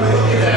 Amen.